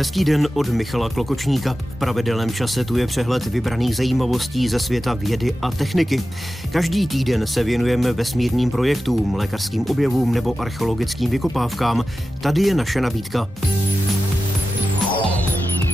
Hezký den od Michala Klokočníka. V pravidelném čase tu je přehled vybraných zajímavostí ze světa vědy a techniky. Každý týden se věnujeme vesmírným projektům, lékařským objevům nebo archeologickým vykopávkám. Tady je naše nabídka.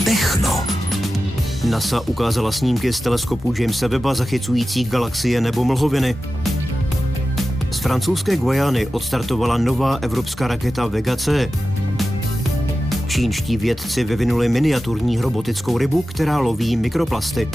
Techno. NASA ukázala snímky z teleskopu Jamesa Webba zachycující galaxie nebo mlhoviny. Z francouzské Guajany odstartovala nová evropská raketa Vega C. Čínští vědci vyvinuli miniaturní robotickou rybu, která loví mikroplasty.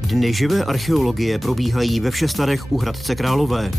Dny živé archeologie probíhají ve Všestadech u Hradce Králové.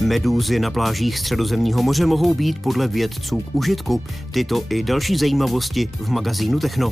Medúzy na plážích Středozemního moře mohou být podle vědců k užitku. Tyto i další zajímavosti v magazínu Techno.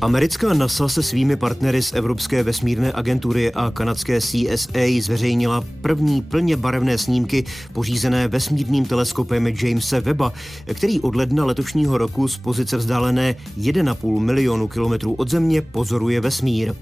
Americká NASA se svými partnery z Evropské vesmírné agentury a kanadské CSA zveřejnila první plně barevné snímky pořízené vesmírným teleskopem Jamesa Webba, který od ledna letošního roku z pozice vzdálené 1,5 milionu kilometrů od Země pozoruje vesmír.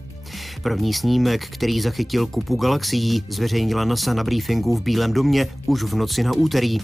První snímek, který zachytil kupu galaxií, zveřejnila NASA na briefingu v Bílém domě už v noci na úterý.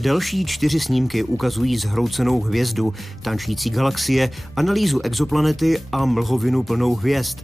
Další čtyři snímky ukazují zhroucenou hvězdu, tančící galaxie, analýzu exoplanety a mlhovinu plnou hvězd.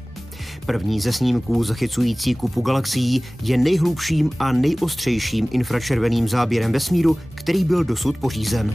První ze snímků zachycující kupu galaxií je nejhlubším a nejostřejším infračerveným záběrem vesmíru, který byl dosud pořízen.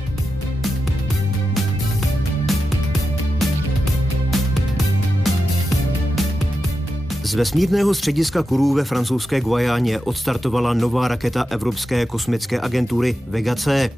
Z vesmírného střediska Kourou ve francouzské Guajáně odstartovala nová raketa Evropské kosmické agentury Vega C.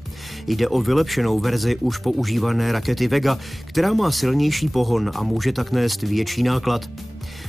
Jde o vylepšenou verzi už používané rakety Vega, která má silnější pohon a může tak nést větší náklad.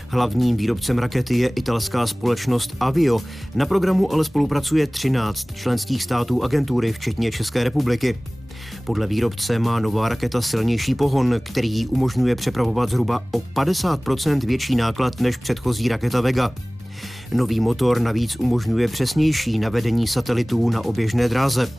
Hlavním výrobcem rakety je italská společnost Avio. Na programu ale spolupracuje 13 členských států agentury, včetně České republiky. Podle výrobce má nová raketa silnější pohon, který jí umožňuje přepravovat zhruba o 50% větší náklad než předchozí raketa Vega. Nový motor navíc umožňuje přesnější navedení satelitů na oběžné dráze.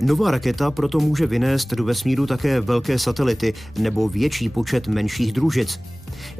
Nová raketa proto může vynést do vesmíru také velké satelity nebo větší počet menších družic.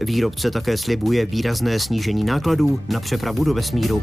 Výrobce také slibuje výrazné snížení nákladů na přepravu do vesmíru.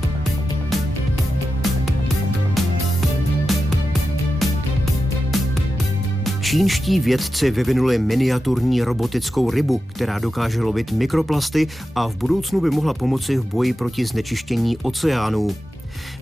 Čínští vědci vyvinuli miniaturní robotickou rybu, která dokáže lovit mikroplasty a v budoucnu by mohla pomoci v boji proti znečištění oceánů.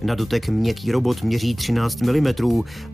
Na dotek měkký robot měří 13 mm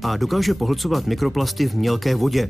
a dokáže pohlcovat mikroplasty v mělké vodě.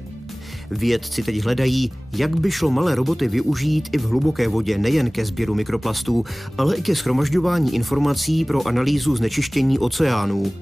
Vědci teď hledají, jak by šlo malé roboty využít i v hluboké vodě nejen ke sběru mikroplastů, ale i ke schromažďování informací pro analýzu znečištění oceánů.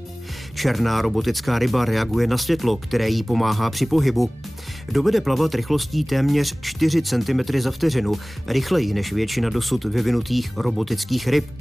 Černá robotická ryba reaguje na světlo, které jí pomáhá při pohybu. Dovede plavat rychlostí téměř 4 cm za vteřinu, rychleji než většina dosud vyvinutých robotických ryb.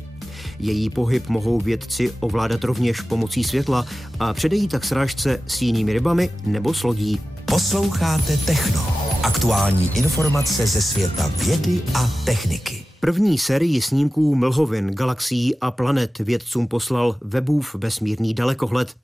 Její pohyb mohou vědci ovládat rovněž pomocí světla a předejí tak srážce s jinými rybami nebo s lodí. Posloucháte Techno. Aktuální informace ze světa vědy a techniky. První sérii snímků mlhovin, galaxií a planet vědcům poslal Webův vesmírný dalekohled.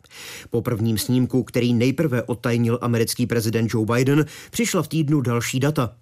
Po prvním snímku, který nejprve odtajnil americký prezident Joe Biden, přišla v týdnu další data.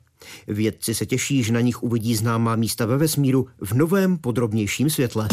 Vědci se těší, že na nich uvidí známá místa ve vesmíru v novém, podrobnějším světle.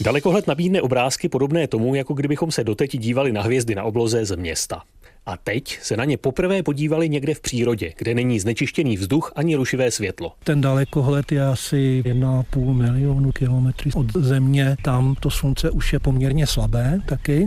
Dalekohled nabídne obrázky podobné tomu, jako kdybychom se doteď dívali na hvězdy na obloze z města. A teď se na ně poprvé podívali někde v přírodě, kde není znečištěný vzduch ani rušivé světlo. Ten dalekohled je asi 1,5 milionu kilometrů od země. Tam to slunce už je poměrně slabé taky.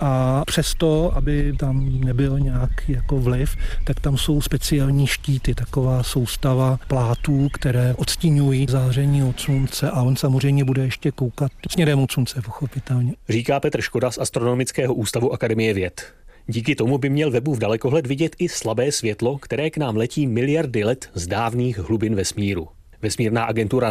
A přesto, aby tam nebyl nějaký jako vliv, tak tam jsou speciální štíty, taková soustava plátů, které odstínují záření od slunce a on samozřejmě bude ještě koukat směrem od slunce, pochopitelně. Říká Petr Škoda z Astronomického ústavu Akademie věd. Díky tomu by měl webu v dalekohled vidět i slabé světlo, které k nám letí miliardy let z dávných hlubin vesmíru. Vesmírná agentura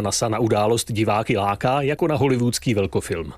NASA na událost diváky láká jako na hollywoodský velkofilm.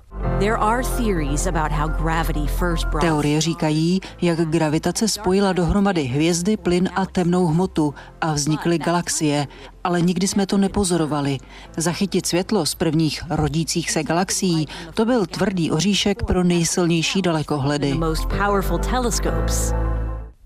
Teorie říkají, jak gravitace spojila dohromady hvězdy, plyn a temnou hmotu a vznikly galaxie, ale nikdy jsme to nepozorovali. Zachytit světlo z prvních rodících se galaxií, to byl tvrdý oříšek pro nejsilnější dalekohledy.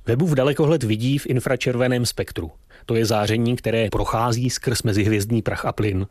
Webův dalekohled vidí v infračerveném spektru. To je záření, které prochází skrz mezihvězdný prach a plyn.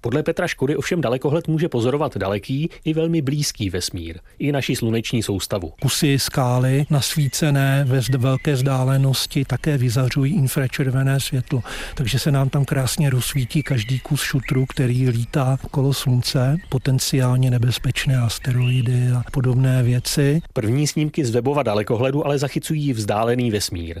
Podle Petra Škody ovšem dalekohled může pozorovat daleký i velmi blízký vesmír, i naši sluneční soustavu. Kusy skály nasvícené ve velké vzdálenosti také vyzařují infračervené světlo, takže se nám tam krásně rozsvítí každý kus šutru, který lítá kolo slunce, potenciálně nebezpečné asteroidy a podobné věci. První snímky z webova dalekohledu ale zachycují vzdálený vesmír,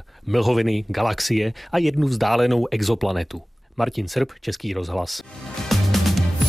mlhoviny, galaxie a jednu vzdálenou exoplanetu. Martin Srb, Český rozhlas.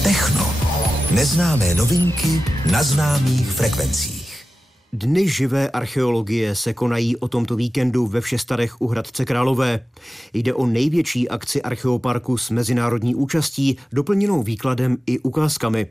Techno. Neznámé novinky na známých frekvencích. Dny živé archeologie se konají o tomto víkendu ve Všestarech u Hradce Králové. Jde o největší akci archeoparku s mezinárodní účastí, doplněnou výkladem i ukázkami.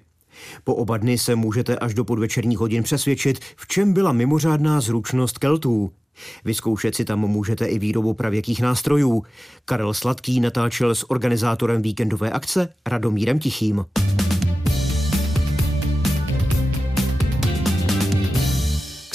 Po oba dny se můžete až do podvečerních hodin přesvědčit, v čem byla mimořádná zručnost Keltů. Vyzkoušet si tam můžete i výrobu pravěkých nástrojů. Karel Sladký natáčel s organizátorem víkendové akce Radomírem Tichým.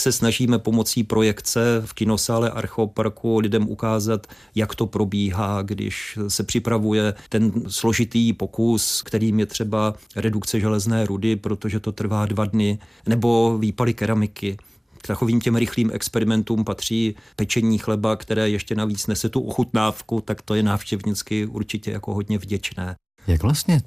se snažíme pomocí projekce v kinosále Archeoparku lidem ukázat, jak to probíhá, když se připravuje ten složitý pokus, kterým je třeba redukce železné rudy, protože to trvá dva dny, nebo výpaly keramiky. K takovým těm rychlým experimentům patří pečení chleba, které ještě navíc nese tu ochutnávku, tak to je návštěvnicky určitě jako hodně vděčné. Jak vlastně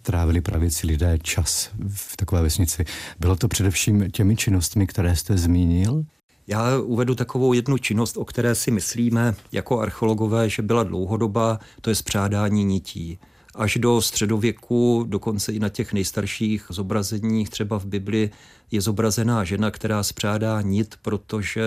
trávili pravěci lidé čas v takové vesnici? Bylo to především těmi činnostmi, které jste zmínil? Já uvedu takovou jednu činnost, o které si myslíme jako archeologové, že byla dlouhodoba, to je spřádání nití až do středověku, dokonce i na těch nejstarších zobrazeních, třeba v Bibli, je zobrazená žena, která spřádá nit, protože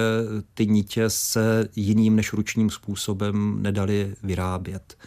ty nitě se jiným než ručním způsobem nedali vyrábět.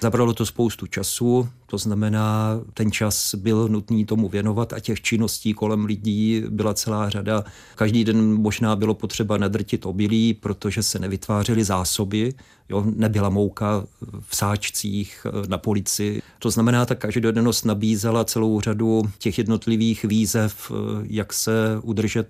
Zabralo to spoustu času, to znamená, ten čas byl nutný tomu věnovat a těch činností kolem lidí byla celá řada. Každý den možná bylo potřeba nadrtit obilí, protože se nevytvářely zásoby, jo, nebyla mouka v sáčcích na polici. To znamená, ta každodennost nabízela celou řadu těch jednotlivých výzev, jak se udržet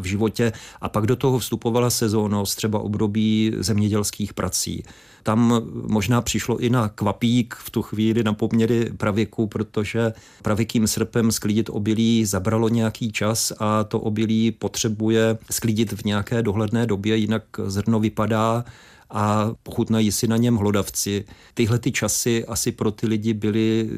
v životě a pak do toho vstupovala sezónnost, třeba období zemědělských prací. Tam možná přišlo i na kvapík v tu chvíli na poměry pravěku, protože pravěkým srpem sklidit obilí zabralo nějaký čas a to obilí potřebuje sklidit v nějaké dohledné době, jinak zrno vypadá a pochutnají si na něm hlodavci. Tyhle ty časy asi pro ty lidi byly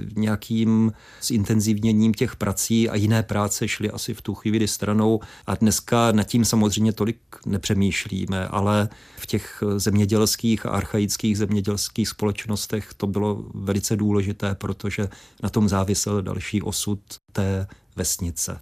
nějakým zintenzivněním těch prací a jiné práce šly asi v tu chvíli stranou a dneska nad tím samozřejmě tolik nepřemýšlíme, ale v těch zemědělských a archaických zemědělských společnostech to bylo velice důležité, protože na tom závisel další osud té vesnice.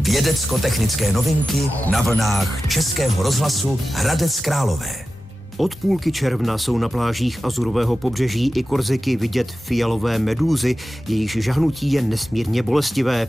Vědecko-technické novinky na vlnách Českého rozhlasu Hradec Králové. Od půlky června jsou na plážích Azurového pobřeží i Korziky vidět fialové medúzy, jejichž žahnutí je nesmírně bolestivé.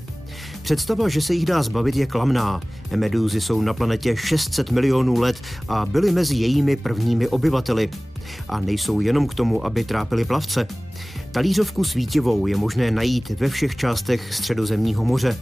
Představa, že se jich dá zbavit, je klamná. Medúzy jsou na planetě 600 milionů let a byly mezi jejími prvními obyvateli. A nejsou jenom k tomu, aby trápili plavce. Talířovku svítivou je možné najít ve všech částech středozemního moře.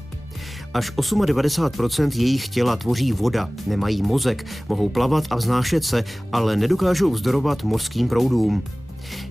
Až 98% jejich těla tvoří voda, nemají mozek, mohou plavat a vznášet se, ale nedokážou vzdorovat mořským proudům.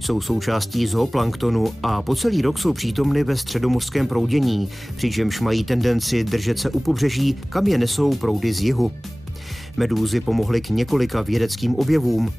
Jsou součástí zooplanktonu a po celý rok jsou přítomny ve středomořském proudění, přičemž mají tendenci držet se u pobřeží, kam je nesou proudy z jihu. Medúzy pomohly k několika vědeckým objevům.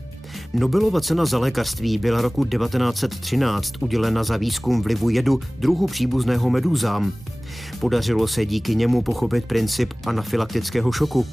Nobelova cena za lékařství byla roku 1913 udělena za výzkum vlivu jedu druhu příbuzného medúzám. Podařilo se díky němu pochopit princip anafylaktického šoku.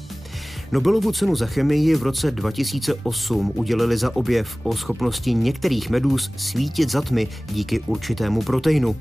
Nobelovu cenu za chemii v roce 2008 udělili za objev o schopnosti některých medúz svítit za tmy díky určitému proteinu.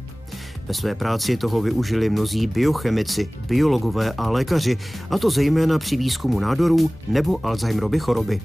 Ve své práci toho využili mnozí biochemici, biologové a lékaři, a to zejména při výzkumu nádorů nebo Alzheimerovy choroby.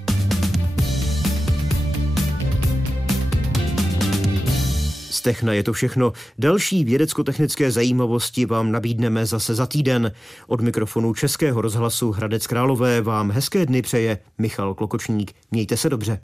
Techna je to všechno. Další vědecko-technické zajímavosti vám nabídneme zase za týden. Od mikrofonu Českého rozhlasu Hradec Králové vám hezké dny přeje Michal Klokočník. Mějte se dobře.